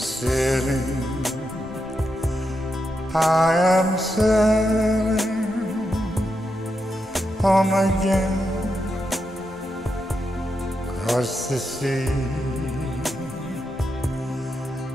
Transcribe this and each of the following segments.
sailing, I am sailing home again across the sea.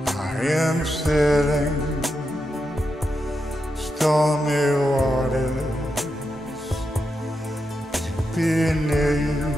I am sailing stormy waters to be near you,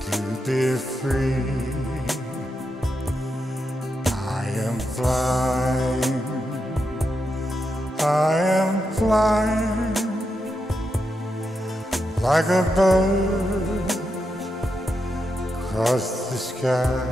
to be free. Am flying, I am flying like a bird across the sky.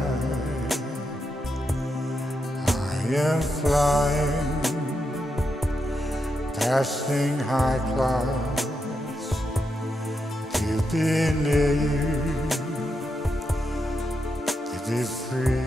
I am flying, passing high clouds to be near you, to be free.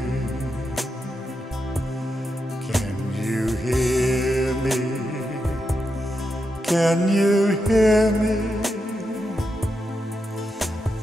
Can you hear me?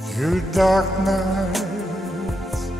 Through dark nights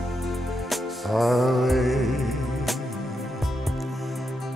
far away,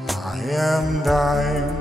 I am dying,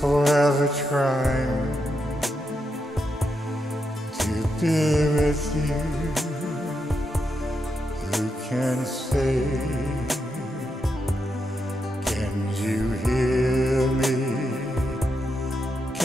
forever trying to be with you. Who can say?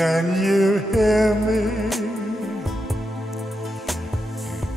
Can you hear me?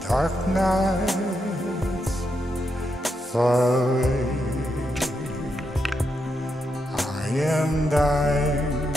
Dark nights far away. I am dying,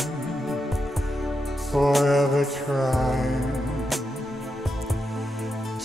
forever trying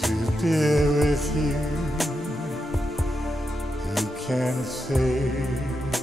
to be with you. Who can say?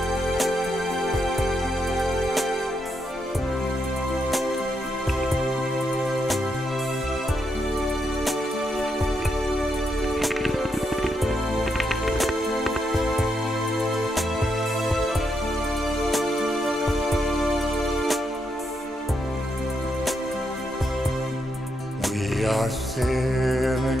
Are sailing,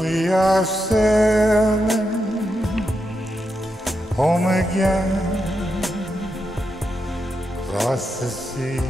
we are sailing home again across the sea.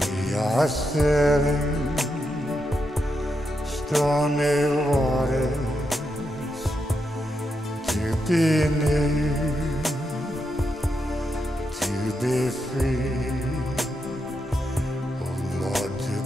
We are sailing stormy waters to be near to be free.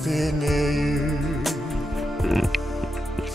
Be near you,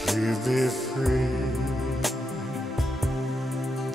to be free,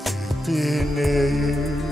to be near you,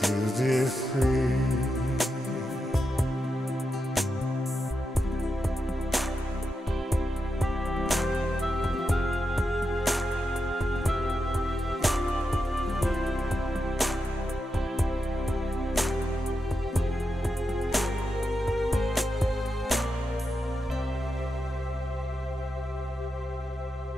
to be free.